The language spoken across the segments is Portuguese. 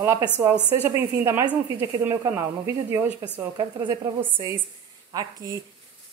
Olá pessoal, seja bem-vindo a mais um vídeo aqui do meu canal. No vídeo de hoje, pessoal, eu quero trazer para vocês aqui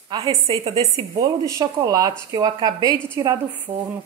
a receita desse bolo de chocolate que eu acabei de tirar do forno,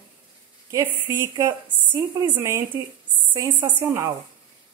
que fica simplesmente sensacional.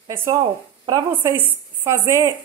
Pessoal, para vocês fazer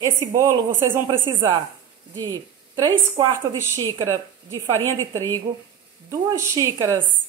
esse bolo, vocês vão precisar de 3 quartos de xícara de farinha de trigo, 2 xícaras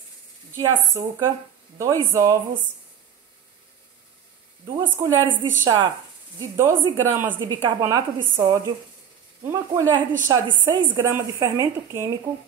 de açúcar, 2 ovos, duas colheres de chá de 12 gramas de bicarbonato de sódio, uma colher de chá de 6 gramas de fermento químico,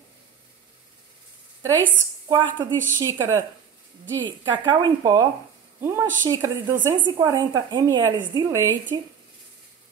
3 quartos de xícara de cacau em pó, uma xícara de 240 ml de leite,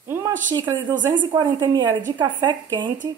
uma xícara de 240 ml de café quente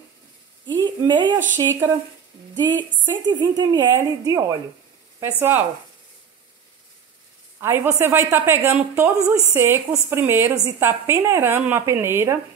e meia xícara de 120 ml de óleo. Pessoal, Aí você vai estar tá pegando todos os secos primeiros e tá peneirando na peneira.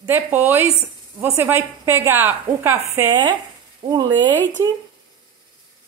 Depois você vai pegar o café, o leite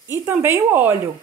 e também o óleo.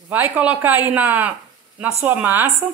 Vai colocar aí na, na sua massa,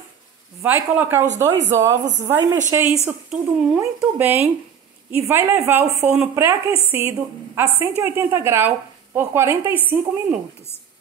vai colocar os dois ovos, vai mexer isso tudo muito bem e vai levar o forno pré-aquecido a 180 graus por 45 minutos.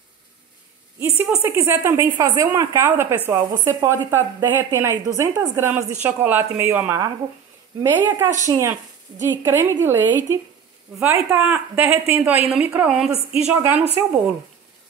E se você quiser também fazer uma calda, pessoal, você pode estar tá derretendo aí 200 gramas de chocolate meio amargo, meia caixinha de creme de leite, vai estar tá derretendo aí no micro-ondas e jogar no seu bolo.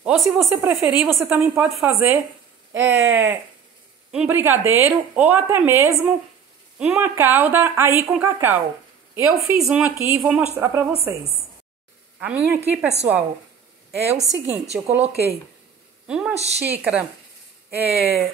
Ou se você preferir, você também pode fazer é, um brigadeiro ou até mesmo uma calda aí com cacau. Eu fiz um aqui e vou mostrar para vocês. A minha aqui, pessoal, é o seguinte, eu coloquei uma xícara é,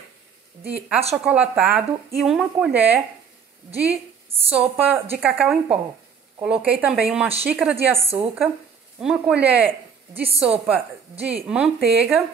de achocolatado e uma colher de sopa de cacau em pó. Coloquei também uma xícara de açúcar, uma colher de sopa de manteiga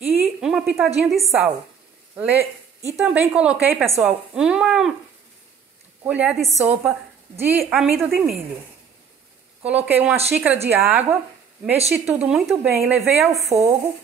e uma pitadinha de sal. E também coloquei, pessoal, uma colher de sopa de amido de milho. Coloquei uma xícara de água, mexi tudo muito bem, levei ao fogo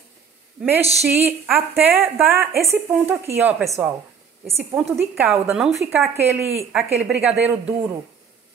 mexi até dar esse ponto aqui, ó, pessoal. Esse ponto de calda, não ficar aquele, aquele brigadeiro duro,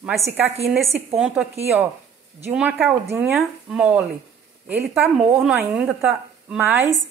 mas ficar aqui nesse ponto aqui, ó, de uma caldinha mole. Ele tá morno ainda, tá, mas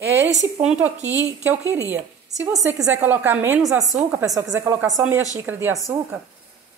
é esse ponto aqui que eu queria. Se você quiser colocar menos açúcar, pessoal, quiser colocar só meia xícara de açúcar,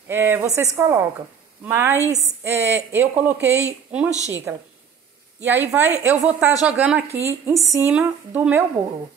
é, vocês colocam. Mas é, eu coloquei uma xícara. E aí vai, eu vou estar tá jogando aqui em cima do meu bolo.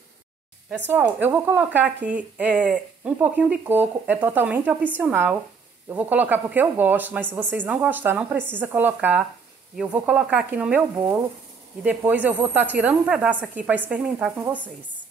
Pessoal, eu vou colocar aqui é, um pouquinho de coco, é totalmente opcional. Eu vou colocar porque eu gosto, mas se vocês não gostar, não precisa colocar. E eu vou colocar aqui no meu bolo e depois eu vou estar tá tirando um pedaço aqui para experimentar com vocês.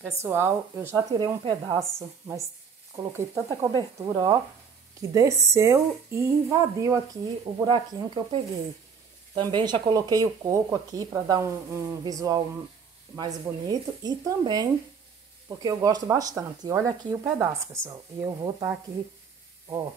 Pessoal, eu já tirei um pedaço, mas coloquei tanta cobertura, ó, que desceu e invadiu aqui o buraquinho que eu peguei. Também já coloquei o coco aqui para dar um, um, visual mais bonito e também porque eu gosto bastante. Olha aqui o pedaço, pessoal. E eu vou estar tá aqui, ó,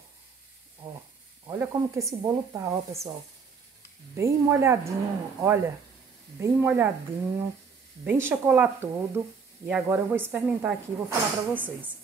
ó. Olha como que esse bolo tá, ó, pessoal. Bem molhadinho, olha. Bem molhadinho, bem chocolatudo. E agora eu vou experimentar aqui e vou falar para vocês.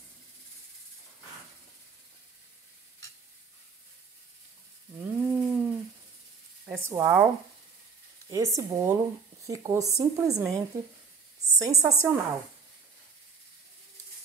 Pessoal, esse bolo ficou simplesmente sensacional.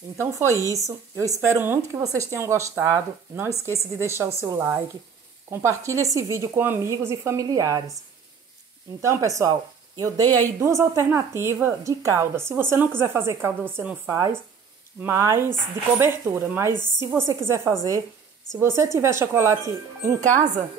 Então foi isso. Eu espero muito que vocês tenham gostado. Não esqueça de deixar o seu like. Compartilhe esse vídeo com amigos e familiares. Então, pessoal, eu dei aí duas alternativas de calda. Se você não quiser fazer calda, você não faz, mas de cobertura. Mas se você quiser fazer, se você tiver chocolate em casa,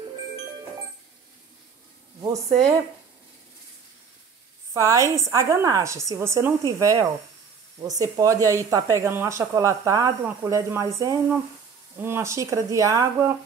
você faz a ganache. Se você não tiver, ó, você pode aí estar tá pegando um achocolatado, uma colher de maisena, uma xícara de água,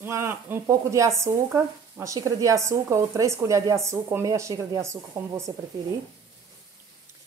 uma, um pouco de açúcar, uma xícara de açúcar ou três colheres de açúcar ou meia xícara de açúcar, como você preferir.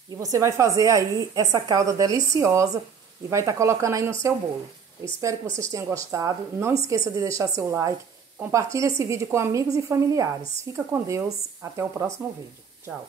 E você vai fazer aí essa calda deliciosa e vai estar tá colocando aí no seu bolo. Eu espero que vocês tenham gostado. Não esqueça de deixar seu like Compartilhe esse vídeo com amigos e familiares. Fica com Deus. Até o próximo vídeo. Tchau.